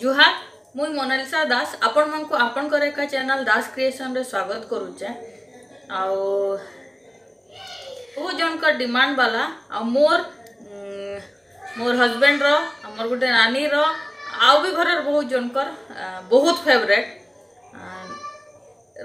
जुहार मुई मोनालीसा दास आपण मैं आपण चेल दास क्रिएसन स्वागत करुचे आहु जन डिमांड बाला आ मोर मोर हजबैंड रोर गोटे नानी रो भी घर बहुत जन बहुत फेवरेट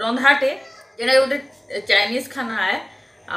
रंधाटे जेटा गोटे चाइनीज खाना है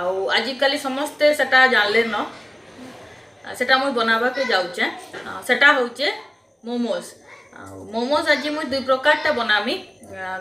आउ आज कल समस्ते से जानले न सेटा मुझ बनाबे जाऊचे सेटा हूचे मोमोज मोमोज आज मुझे दुई प्रकार बनामी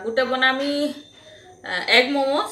गोटे बनामी egg momos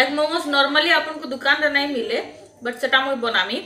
egg momos normally आपको दुकान रे नहीं मिले बट से मुझ बनामी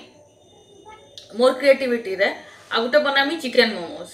मोर क्रिएटिविटी रे आ गोटे बनामी चिकेन मोमोज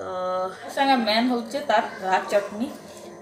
तो संगे मेन हूँ तार राग चटनी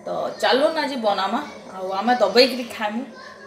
तो चलून आज बनामा आम दबईकरी खाइमु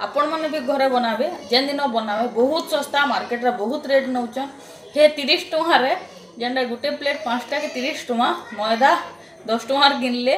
आपण मैंने भी घरे बनाबे जेन दिन बनाबे बहुत सस्ता मार्केट रे बहुत रेट नौचन हे तीस टकर जेनदा गुटे प्लेट 5 टा के 30 টমা ময়দা 10 টমা কিনলে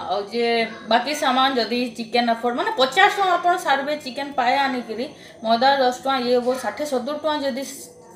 আর যে বাকি সামান যদি চিকেন আফর মানে 50 আর अपन সার্ভে চিকেন পায় আনি গরি ময়দা 10 টমা ইে ও 60 70 ট যদি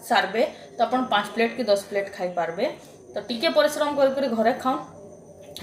সার্ভে তো अपन 5 প্লেট কে 10 প্লেট খাই পারবে তো টিকে পরিশ্রম কই কই ঘরে খাও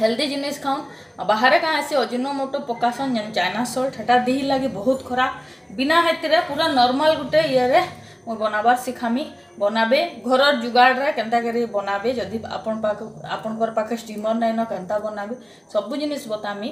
হেলদি জিনিষ খাও আর বহারে কা এসে অজিনো মট পোকাশন যেন চাইনা সল টাটা দিহি লাগে বহুত খারাপ বিনা হেতে পুরো নরমাল গুটে ইে রে ମୁଁ ବନାବାର୍ ଶିଖାମି ବନାବେ ଘରର ଯୁଗାଡ଼ରେ କେନ୍ତା କରି ବନାବେ ଯଦି ଆପଣ ପାଖ ଆପଣଙ୍କର ପାଖେ ଷ୍ଟିମର୍ ନାଇଁନ କେନ୍ତା ବନାବେ ସବୁ ଜିନିଷ୍ ବତାମି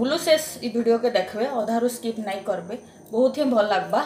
ମୁଲୁ ଶେଷ ଇ ଭିଡ଼ିଓକେ ଦେଖ୍ବେ ଅଧାରୁ ସ୍କିପ୍ ନାଇଁ କରବେ ବହୁତ ହିଁ ଭଲ ଲାଗ୍ବା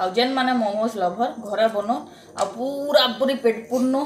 ଆଉ ଯେନ୍ମାନେ ମୋମୋଜ୍ ଲଭର୍ ଘରେ ବନଉ ଆଉ ପୁରା ପୁରି ପେଟ ପୂର୍ଣ୍ଣ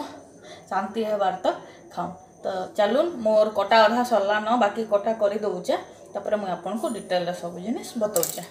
ଶାନ୍ତି ହେବାର୍ ତ ଖାଉନ୍ ତ ଚାଲୁନ୍ ମୋର କଟା ଅଧା ସରିଲାନ ବାକି କଟା କରିଦେଉଛେ ତାପରେ ମୁଇଁ ଆପଣଙ୍କୁ ଡିଟେଲ୍ରେ ସବୁ ଜିନିଷ୍ ବତଉଛେ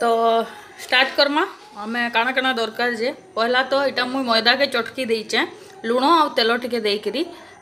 तो स्टार्ट करमा अमे कण कण दरकार जे पहला तो यहाँ मुझे मैदा के चटकी देचे लुण आ तेल टिके देकर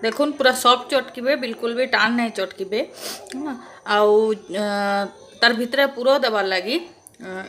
देख पूरा सफ्ट चटकबे बिलकुल भी टाण नहीं चटकबे आउ तार भितर पुर देवार लगी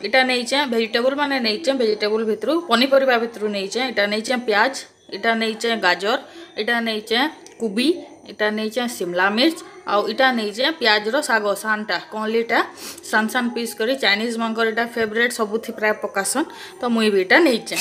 इटा नहीं चे भेजिटेबुल मैंने नहींचे भेजिटेबुल भितर पनीपरिया भितर नहीं नहींचे इटा चे प्याज इटा चे गाजर इटा नहींचे कोबी इटा नहीं चे सिमला मिर्च आटा नहीं प्याजर शाग सानटा कणलीटा सान सान पीस कर चाइनीज मानकर यहाँ फेवरेट सबुथ प्राय पकासन तो मुई भी यहाँ नहींचे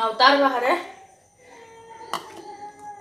आर बाहर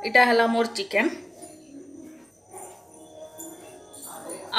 इटा है मोर चिकेन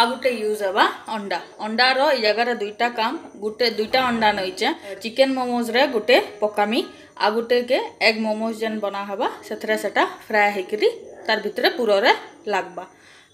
ଆଉ ଗୋଟେ ୟୁଜ୍ ହେବା ଅଣ୍ଡା ଅଣ୍ଡାର ଏଇ ଜାଗାରେ ଦୁଇଟା କାମ୍ ଗୋଟେ ଦୁଇଟା ଅଣ୍ଡା ନେଇଛେ ଚିକେନ୍ ମୋମୋଜ୍ରେ ଗୋଟେ ପକାମି ଆଉ ଗୋଟେକେ ଏଗ୍ ମୋମୋଜ୍ ଯେନ୍ ବନା ହେବା ସେଥିରେ ସେଟା ଫ୍ରାଏ ହେଇକିରି তার ভিতরে পুররে লাগবা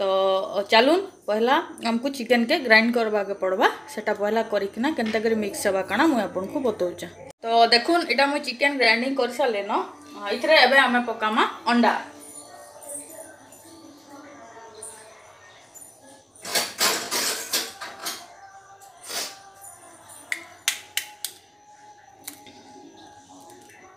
তো ଚାଲୁନ୍ ପହିଲା ଆମକୁ ଚିକେନ୍କେ ଗ୍ରାଇଣ୍ଡ କର୍ବାକେ ପଡ଼ବା ସେଟା ପହିଲା କରିକିନା କେନ୍ତା କରି ମିକ୍ସ ହେବା କାଣା ମୁଇଁ ଆପଣଙ୍କୁ ବତଉଛେଁ ତ ଦେଖୁନ୍ ଇଟା ମୁଇଁ ଚିକେନ୍ ଗ୍ରାଇଣ୍ଡିଂ କରିସାରିଲେନ ଏଥିରେ ଏବେ ଆମେ ପକାମା ଅଣ୍ଡା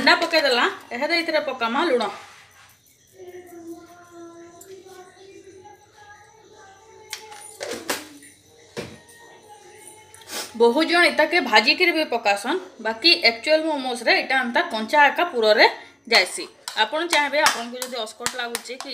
ଅଣ୍ଡା ପକାଇଦେଲା ଏହାଦେ ଏଥିରେ ପକାମା ଲୁଣ ବହୁତ ଜଣ ଇତାକେ ଭାଜିକିରି ବି ପକାସନ୍ ବାକି ଆକ୍ଚୁଆଲ୍ ମୋମୋସ୍ରେ ଏଇଟା ଏନ୍ତା କଞ୍ଚା ଏକା ପୁରରେ ଯାଏସି ଆପଣ ଚାହିଁବେ ଆପଣଙ୍କୁ ଯଦି ଅସ୍କଟ ଲାଗୁଛି କି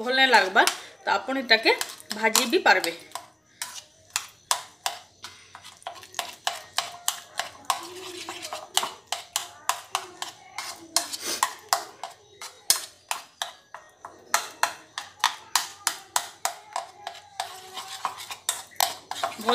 ଭଲ ନାଇଁ ଲାଗ୍ବା ତ ଆପଣ ଇତାକେ ଭାଜି ବି ପାରବେ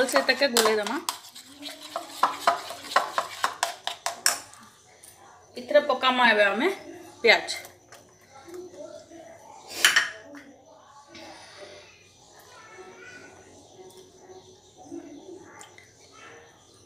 कलसे तक गुलेदा इतर पकामा आम प्याज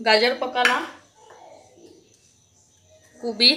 गाजर पकाला कुबी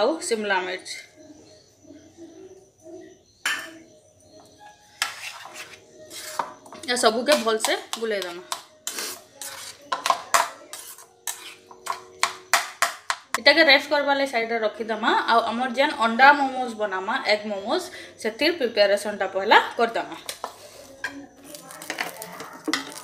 आउ शिमला मिर्च ସବୁକେ ଭଲସେ ବୁଲେଇ ଦେମା ଇଟାକେ ରେଷ୍ଟ କରବାର୍ ଲାଗି ସାଇଡ଼୍ରେ ରଖିଦେମା ଆଉ ଆମର ଯେନ୍ ଅଣ୍ଡା ମୋମୋଜ୍ ବନାମା ଏଗ୍ ମୋମୋଜ୍ ସେଥିର୍ ପ୍ରିପାରେସନ୍ଟା ପହିଲା କରିଦେମା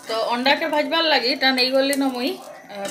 ତ ଅଣ୍ଡାକେ ଭାଜବାର୍ ଲାଗି ଇଟା ନେଇଗଲିନ ମୁଇଁ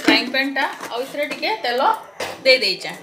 ଫ୍ରାଇଂ ପ୍ୟାନ୍ଟା ଆଉ ଏଥିରେ ଟିକେ ତେଲ ଦେଇଦେଇଛେଁ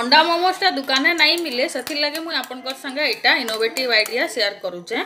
अंडा मोमोसटा दुकाने नहीं मिले से लगे मुझे आपे यहाँ इनोवेट आईडिया सेयार करूचे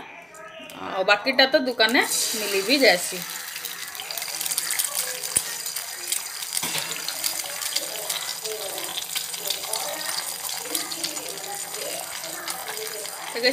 बाकीटा तो दुकाने मिल भी जैसी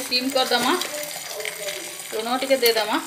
स्टीम कर दमा लुण टे देदमा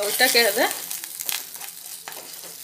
आटा के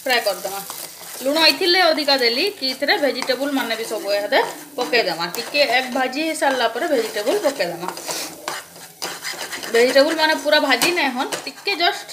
फ्राए करदमा লুণ এইলে অধিকা দেলি কি এর ভেজিটেবল মানে বি সব এতে পকাইদেমা টিকি এক ভাজি হয়ে সারা পরে ভেজিটেবল পকাইদেমা ভেজিটেবল মানে পুরা ভাজি নাই হন টিকি জস্ট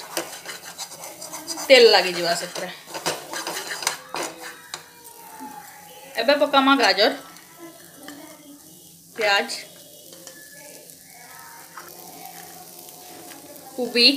তেল লাগি যা সেতরে এবে পকামা গাজর পেঁয়াজ কোবি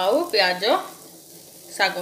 ଆଉ ପିଆଜ ଶାଗ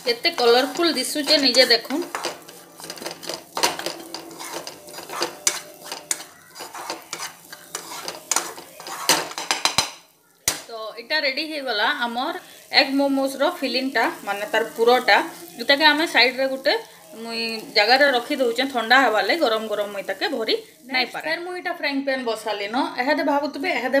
କେତେ କଲରଫୁଲ୍ ଦିଶୁଛେ ନିଜେ ଦେଖୁନ୍ ତ ଏଇଟା ରେଡ଼ି ହେଇଗଲା ଆମର ଏଗ୍ ମୋମୋଜ୍ର ଫିଲିଂଟା ମାନେ ତାର ପୁରଟା ଯେଉଁଟାକି ଆମେ ସାଇଡ଼୍ରେ ଗୋଟେ ମୁଇଁ ଜାଗାରେ ରଖି ଦଉଛେ ଥଣ୍ଡା ହେବାର୍ ଲାଗି ଗରମ ଗରମ ମୁଇଁ ତାକେ ଭରି ନାଇଁ ପାରେ ଫେର୍ ମୁଇଁ ଇଟା ଫ୍ରାଇଂ ପ୍ୟାନ୍ ବସାଲିନ ଏହାଦେ ଭାବୁଥିବେ ଏହାଦେ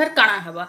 ଫେର୍ କାଣା ହେବା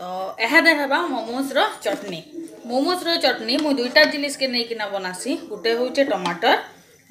तो ଏହା ହେବା ମୋମୋଜ୍ର ଚଟନି ମୋମୋଜ୍ର ଚଟନି ମୁଁ ଦୁଇଟା ଜିନିଷ୍କେ ନେଇକିନା ବନାସି ଗୋଟେ ହେଉଛେ ଟମାଟର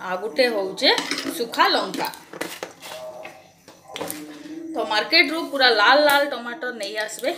ଆଉ ଗୋଟେ ହେଉଛେ ଶୁଖା ଲଙ୍କା ତ ମାର୍କେଟରୁ ପୁରା ଲାଲ ଲାଲ ଟମାଟର ନେଇ ଆସିବେ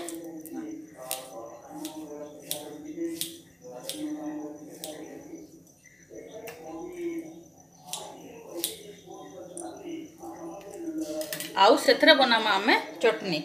ଆଉ ସେଥିରେ ବନାମା ଆମେ ଚଟନି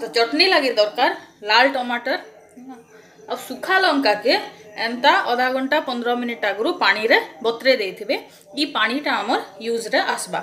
তো চটনি লাগি দরকার লাল টমাটর ଆଉ ଶୁଖା ଲଙ୍କାକେ ଏନ୍ତା ଅଧା ଘଣ୍ଟା ପନ୍ଦର ମିନିଟ୍ ଆଗରୁ ପାଣିରେ ବତୁରେଇ ଦେଇଥିବେ ଇ ପାଣିଟା ଆମର ୟୁଜ୍ରେ ଆସ୍ବା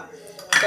ତ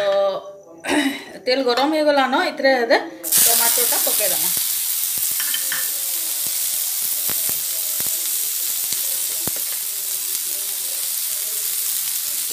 ତେଲ ଗରମ ହେଇଗଲାନ ଏଥିରେ ହେଲେ ଟମାଟୋଟା ପକେଇଦେମା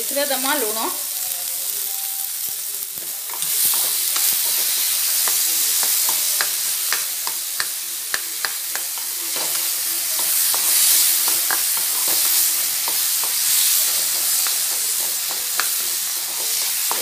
ଏଥିରେ ଦେମା ଲୁଣ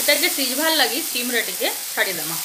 ಇದಕ್ಕೆ ಸಿಜ್ಬಾಲ್ಲಾಗಿ ಸ್ಟೀಮ್ ರೆಡಿಗೆ ತಡಿದಮ್ಮ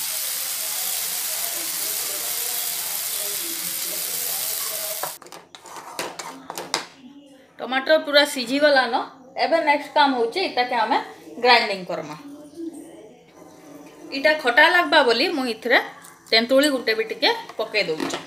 ଟମାଟର ପୁରା ସିଝିଗଲାନ ଏବେ ନେକ୍ସଟ କାମ ହେଉଛି ଇଟାକେ ଆମେ ଗ୍ରାଇଣ୍ଡିଂ କର୍ମା ଇଟା ଖଟା ଲାଗ୍ବା ବୋଲି ମୁଁ ଇଥିରେ ତେନ୍ତୁଳି ଗୋଟେ ବି ଟିକେ ପକେଇ ଦେଉଛି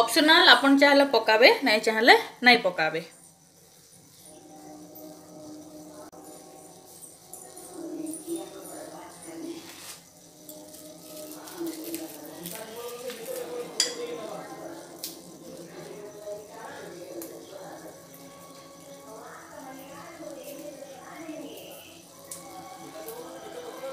ଅପସନାଲ ଆପଣ ଚାହିଁଲେ ପକାବେ ନାଇଁ ଚାହିଁଲେ ନାଇଁ ପକାବେ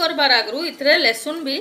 করবার আগর ইথে লেসুন বি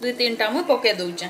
দুই তিনটা মু পকাই দেউছে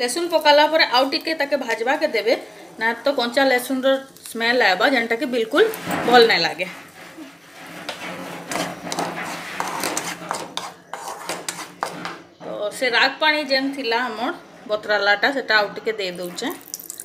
লেসুন পকালা পরে আউ টিকে তাকে ভাজবাকে দেবে না তো কঞ্চা লেসুনর স্মেল আইবা যেটা কি বিলকুল ভাল না লাগে তো সে রাগ পানি যেম লা আমার বতরালাটা সেটা আউ টিকে দিয়ে দেউছে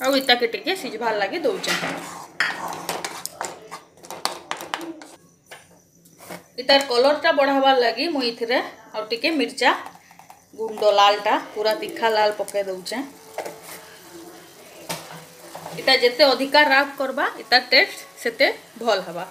আউ ইটাকে টিকে সিজবার লাগে দেউছে তার কলরটা বড়াবার লাগি মু এতে আগে মির্চা গুণ্ড লালটা পুরা তীখা লাল পকাই দেছে এটা যেতে অধিকা রাগ করবা এটার টেস্ট সেতে ভাল হবা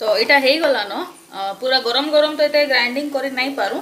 তো এটা হয়ে গলানো ପୁରା ଗରମ ଗରମ ତ ଏତେ ଗ୍ରାଇଣ୍ଡିଂ କରି ନାଇଁପାରୁ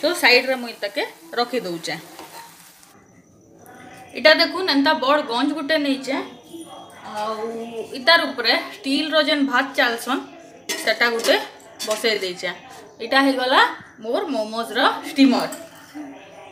ସୋ ସାଇଡ଼୍ରେ ମୁଇଁ ତାକେ ରଖିଦେଉଛେ ଇଟା ଦେଖୁନ୍ ଏନ୍ତା ବଡ଼ ଗଞ୍ଜ ଗୋଟେ ନେଇଛେ ଆଉ ଇତାର ଉପରେ ଷ୍ଟିଲ୍ର ଯେନ୍ ଭାତ ଚାଲସନ୍ ସେଟା ଗୋଟେ ବସେଇ ଦେଇଛେ ଇଟା ହେଇଗଲା ମୋର ମୋମୋଜ୍ର ଷ୍ଟିମର୍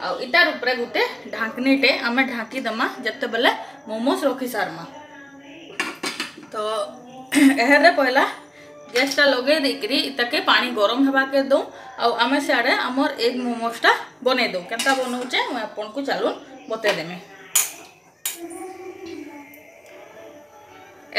ଆଉ ଇତାର ଉପରେ ଗୋଟେ ଢାଙ୍କିନିଟେ ଆମେ ଢାଙ୍କି ଦେମା ଯେତେବେଳେ ମୋମୋଜ୍ ରଖି ସାର୍ମା ତ ଏହାରେ ପହିଲା गैसटा लगे देके पा गरम होगाके दूँ आम सियाड़े आमर एग मोमोसटा बनई दूँ के बनाऊे मुझे आपन को चलून बतईदेमी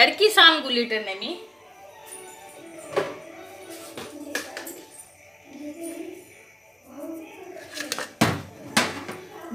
एड़की सान गुलीटे नेमी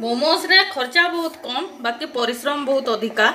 मोमोस रे खर्चा बहुत कम बाकी परिश्रम बहुत अधिका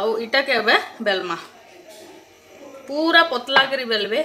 आउ इटा के बेलमा পুরা ପତଳା କରି ବେଲିବେ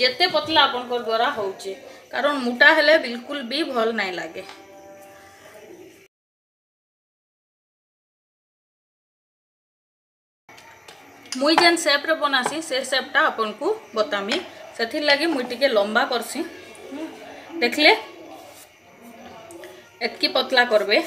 ଯେତେ ପତଳା ଆପଣଙ୍କର ବରା ହେଉଛି କାରଣ ମୋଟା ହେଲେ ବିଲକୁଲ ବି ଭଲ ନାହିଁ ଲାଗେ ମୁଇଁ ଯେନ୍ ସେପ୍ରେ ବନାସି ସେ ସେପ୍ଟା ଆପଣଙ୍କୁ ବତାମି ସେଥିର୍ଲାଗି ମୁଇଁ ଟିକେ ଲମ୍ବା କର୍ସି ଦେଖିଲେ ଏତ୍କି ପତଳା କରବେ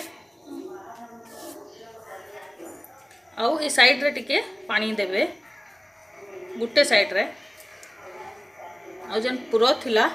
आउ ए साइड रे टिके पानी देवे गुटे साइड रे आउ जन पुर थिला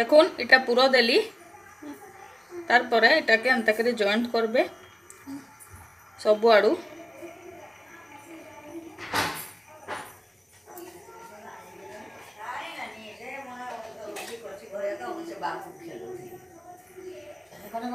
देखुन इटा पुर देली तार परे इटा के अंत करे जॉइंट करबे सब आडू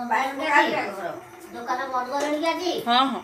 बाहर खेलो कौन दुकान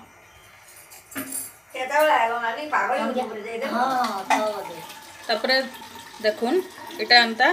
देखुन इटा एंता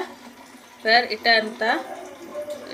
फिर इटा अंता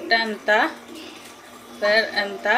इटा एंता फिर अंता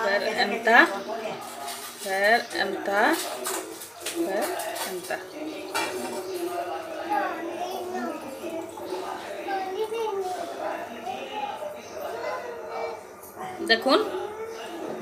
फिर एंता फिर अंता फिर अंता দেখুন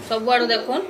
ସବୁଆଡ଼ୁ ଦେଖୁନ୍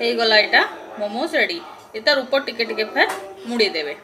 ହେଇଗଲା ଏଇଟା ମୋମୋସ୍ ରେଡ଼ି ଏ ତାର ଉପର ଟିକେ ଟିକେ ଫେର୍ ମୁଡ଼ି ଦେବେ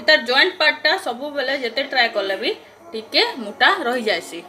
ଏ ତାର ଜଏଣ୍ଟ ପାର୍ଟଟା ସବୁବେଳେ ଯେତେ ଟ୍ରାଏ କଲେ ବି ଟିକେ ମୋଟା ରହିଯାଏସି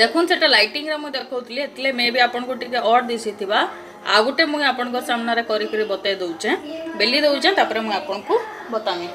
ଦେଖୁନ୍ ସେଟା ଲାଇଟିଂରେ ମୁଁ ଦେଖାଉଥିଲି ଏଥିରେ ମେ ବି ଆପଣଙ୍କୁ ଟିକେ ଅର୍ଡ ଦିଶିଥିବା ଆଉ ଗୋଟେ ମୁଁ ଆପଣଙ୍କ ସାମ୍ନାରେ କରିକିରି ବତେଇ ଦେଉଛେ ବେଲି ଦେଉଛେ ତାପରେ ମୁଁ ଆପଣଙ୍କୁ ବତାମି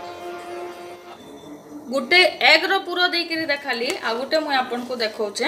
গোটে এগ্র পুর দিয়ে দেখালি আগে মু আপনার দেখাউছে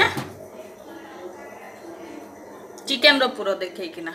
চিকেন পুর দেখেকিনা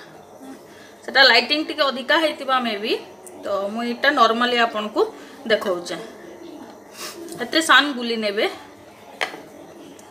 সেটা লাইটিং টিকি অধিকা হয়ে মেবি তো মু এটা নর্মালি আপনার দেখাউছে এতে সান গুলি নেবে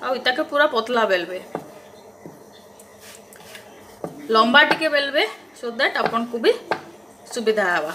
আটাকে পুরা পতলা বেলবে লম্বা টিকে বেলবে সো দ্যাট আপনার সুবিধা হওয়া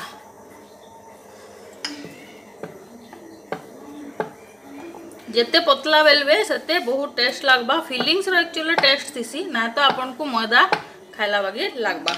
ଯେତେ ପତଳା ବେଲବେ ସେତେ ବହୁତ ଟେଷ୍ଟ ଲାଗ୍ବା ଫିଲିଙ୍ଗସର ଆକ୍ଚୁଆଲି ଟେଷ୍ଟ ଥିସି ନାଇଁ ତ ଆପଣଙ୍କୁ ମଇଦା ଖାଇଲା ବାଗି ଲାଗ୍ବା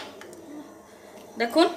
ଦେଖୁନ୍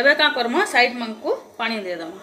ଏବେ କାଁ କର୍ମା ସାଇଡ଼୍ ମାନଙ୍କୁ ପାଣି ଦେଇଦେମା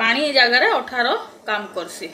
ପାଣି ଜାଗାରେ ଅଠାର କାମ କର୍ସି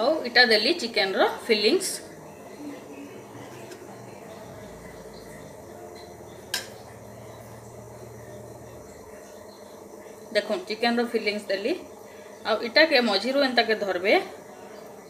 ଆଉ ଇଟା ଦେଲି ଚିକେନ୍ର ଫିଲିଙ୍ଗସ୍ ଦେଖୁନ୍ ଚିକେନ୍ର ଫିଲିଙ୍ଗସ୍ ଦେଲି ଆଉ ଇଟାକେ ମଝିରୁ ଏନ୍ତାକେ ଧରବେ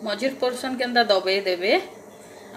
ମଝିର୍ ପୋର୍ସନ୍କେ ଏନ୍ତା ଦବେଇ ଦେବେ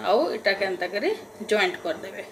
ଆଉ ଇଟାକେ ଏନ୍ତା କରି ଜଏଣ୍ଟ କରିଦେବେ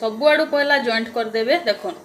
ସବୁଆଡ଼ୁ ପହିଲା ଜଏଣ୍ଟ କରିଦେବେ ଦେଖୁନ୍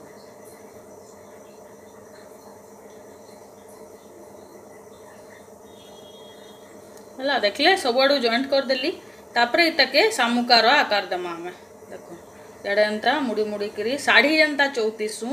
ହେଲା ଦେଖିଲେ ସବୁଆଡ଼ୁ ଜଏଣ୍ଟ କରିଦେଲି ତାପରେ ଇଟାକେ ଶାମୁକାର ଆକାର ଦେମା ଆମେ ଦେଖ ଇଆଡ଼େ ଏନ୍ତା ମୁଡ଼ି ମୁଡ଼ିକିରି ଶାଢ଼ୀ ଯେନ୍ତା ଚଉତିସୁଁ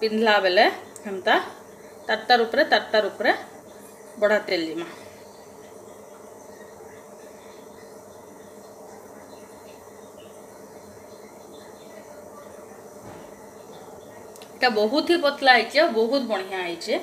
ପିନ୍ଧିଲା ବେଲେ ହେନ୍ତା ତାରତାର ଉପରେ ତାରତାର ଉପରେ ବଢ଼ା ତେଲ ଜିମା ଏଇଟା ବହୁତ ହି ପତଲା ହେଇଛି ଆଉ ବହୁତ ବଢ଼ିଆ ହେଇଛି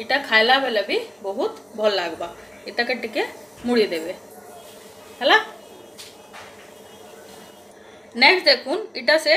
ଏଇଟା ଖାଇଲା ବେଲେ ବି ବହୁତ ଭଲ ଲାଗ୍ବା ଏଇଟାକେ ଟିକେ मुड़े देवे हला नेक्स्ट देख इटा से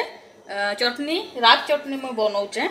चटनी रात चटनी मुझे बनाऊे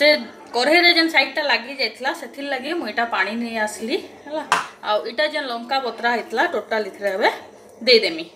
से कढ़ई जेन सैडटा लग जा से लगे मुझे पा नहीं आसली है इटा जेन लंका बतरा होता टोटाल देदेमी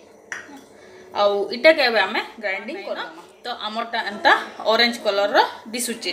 आउ इटा के ग्राइंडिंग कर तो आमटा एंटा ऑरेंज कलर दिशुचे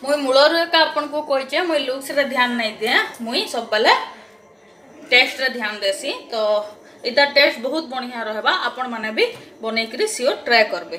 ମୁଇଁ ମୂଳରୁ ଏକା ଆପଣଙ୍କୁ କହିଛେ ମୁଇଁ ଲୁକ୍ସରେ ଧ୍ୟାନ ନାଇଁ ଦିଏ ମୁଇଁ ସବୁବେଲେ ଟେଷ୍ଟରେ ଧ୍ୟାନ ଦେସି ତ ଏଇଟା ଟେଷ୍ଟ ବହୁତ ବଢ଼ିଆ ରହିବା ଆପଣମାନେ ବି ବନେଇକିରି ସିଓର ଟ୍ରାଏ କରିବେ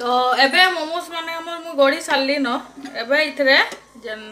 ତ ଏବେ ମୋମୋସ୍ ମାନେ ଆମର ମୁଁ ଗଢ଼ି ସାରିଲିନ ଏବେ ଏଥିରେ ଯେନ୍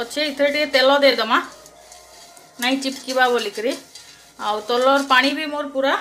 ଅଛେ ଏଥିରେ ଟିକେ ତେଲ ଦେଇଦେମା ନାଇଁ ଚିପକିବା ବୋଲିକିରି ଆଉ ତଲର ପାଣି ବି ମୋର ପୁରା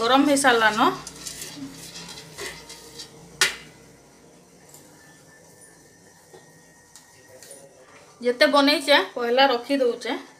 গরম হেসালানো যেতে বনাইছে পহলা রখি দেছে এটকি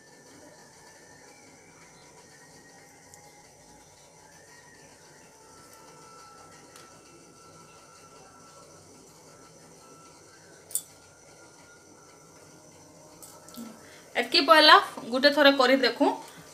পহলা গোটে থরে করে দেখু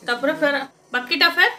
তারপরে ফের বাকিটা ফের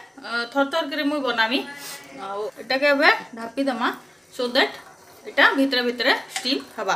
थर थर कर बनामी आटा के ढापी दमा सो दैट इटा भितर भितर स्टीम हवा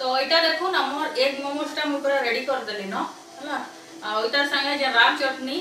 तो यहाँ देख आम एग मोमोसटा मुझे पूरा रेडी कर करदेली नईटार सागे जे राग चटनी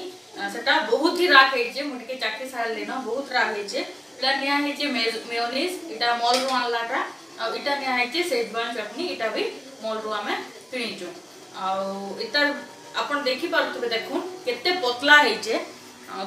से बहुत ही राग है मुझे चाके सारे न बहुत राग है मेयोनीज इटा मल रू आनलाटा आटा निया है शेजवान चटनी इटा भी मल रू आम किचू आ ଆପଣ ଦେଖିପାରୁଥିବେ ଦେଖୁନ୍ କେତେ ପତଲା ହେଇଛେ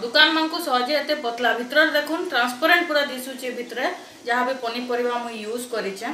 ଦୋକାନମାନଙ୍କୁ ସହଜେ ଏତେ ପତଲା ଭିତରେ ଦେଖୁନ୍ ଟ୍ରାନ୍ସପରେଣ୍ଟ ପୁରା ଦିଶୁଛେ ଭିତରେ ଯାହା ବି ପନିପରିବା ମୁଇଁ ୟୁଜ୍ କରିଛେ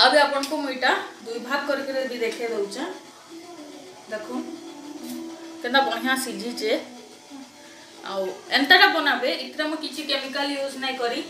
ଆଉ ବି ଆପଣଙ୍କୁ ମୁଁ ଇଟା ଦୁଇ ଭାଗ କରିକିରି ବି ଦେଖେଇ ଦେଉଛେ ଦେଖୁନ୍ କେନ୍ତା ବଢ଼ିଆ ସିଝିଛେ ଆଉ ଏନ୍ତାଟା ବନାବେ ଏଥିରେ ମୁଁ କିଛି କେମିକାଲ ୟୁଜ୍ ନାଇଁ କରି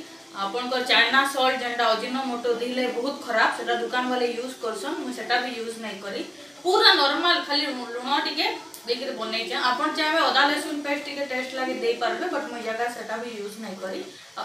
ଆପଣଙ୍କର ଚାଇନା ସଲ୍ଟ ଯେନ୍ଟା ଅଜିନୋମୋଟୋ ଦେଲେ ବହୁତ ଖରାପ ସେଟା ଦୋକାନ ବାଲେ ୟୁଜ୍ କରୁଛନ୍ ମୁଁ ସେଟା ବି ୟୁଜ୍ ନାଇଁ କରି पूरा नॉर्मल खाली लुण टे देखिए आप चाहिए अदा लेसुन पेस्ट टे टेस्ट लगे दे पारे बट मुझ जगह से यूज नहीं करी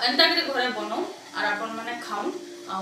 एंता कर घरे बनाऊँ आर आपण मैंने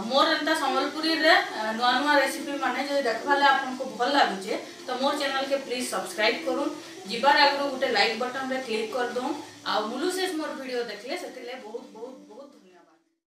मोर एंता सम्बलपुरी नुआ नुआ रेसीपी मैंने जो देखभाले आपको भल लगुचे तो मोर चैनल के प्लीज सब्सक्राइब करूँ जबार आगे गोटे लाइक बटन में क्लिक करदूँ आलू शेष मोर भिड देखले से बहुत